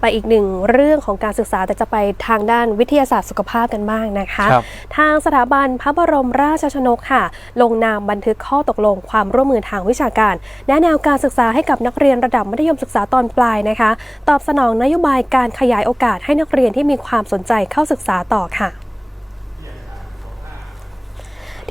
ไปอีกหนึ่งเรื่องของการศึกษาแต่จะไปทางด้านวิทยาศาสตร์สุขภาพกันบ้างนะคะครับทางสถาบันพระบรมราชชนกค่ะ ลงนามบันทึกข้อตกลงความร่วมมือทางวิชาการ แนะแนวการศึกษาให้กับนักเรียนระดับมัธยมศึกษาตอนปลายนะคะ ตอบสนองนโยบายการขยายโอกาสให้นักเรียนที่มีความสนใจเข้าศึกษาต่อค่ะ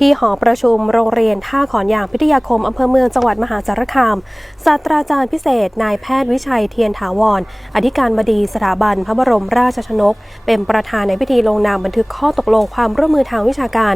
ที่หอประชุมโรงเรียนท่าขอนยางพิทยาคมอำเภอเมืองจังหวัดมหาสารคามศาสตราจารย์พิเศษ นายแพทย์วิชัยเทียนถาวรอธิการบดีสถาบันพระบรมราชชนก เป็นประธานในพิธีลงนามบันทึกข้อตกลงความร่วมมือทางวิชาการ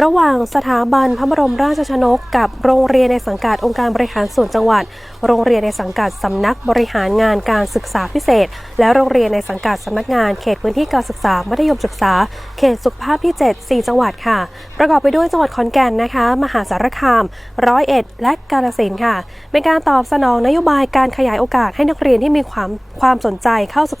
ระหว่างสถาบันพระบรมราชชนก กับโรงเรียนในสังกัดองค์การบริหารส่วนจังหวัด โรงเรียนในสังกัดสำนักบริหารงานการศึกษาพิเศษ และโรงเรียนในสังกัดสำนักงานเขตพื้นที่การศึกษามัธยมศึกษา เขตสุขภาพที่ 7 4 จังหวัดค่ะ ประกอบไปด้วยจังหวัดขอนแก่นนะคะ มหาสารคาม ร้อยเอ็ด และกาฬสินค่ะ เป็นการตอบสนองนโยบายการขยายโอกาสให้นักเรียนที่มีความความสนใจเข้าศึก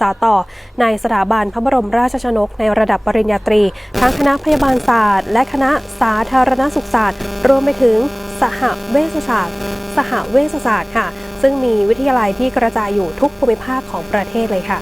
ษาต่อ ในสถาบันพระบรมราชชนก ในระดับปริญญาตรี ทั้งคณะพยาบาลศาสตร์ และคณะสาธารณสุขศาสตร์ รวมไปถึงสหเวชศาสตร์ สหเวชศาสตร์ค่ะ ซึ่งมีวิทยาลัยที่กระจายอยู่ทุกภูมิภาคของประเทศเลยค่ะ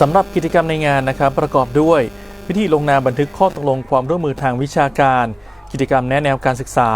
สำหรับกิจกรรมในงานนะครับประกอบด้วย พิธีลงนามบันทึกข้อตกลงความร่วมมือทางวิชาการ กิจกรรมแนะแนวการศึกษา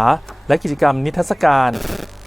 และกิจกรรมนิทรรศการ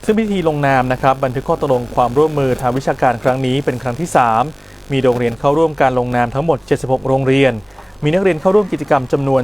ซึ่งพิธีลงนามนะครับบันทึกข้อตกลงความร่วมมือทางวิชาการครั้งนี้เป็นครั้งที่ 3 มีโรงเรียนเข้าร่วมการลงนามทั้งหมด 76 โรงเรียน มีนักเรียนเข้าร่วมกิจกรรมจำนวน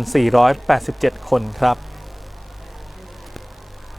487 คนครับ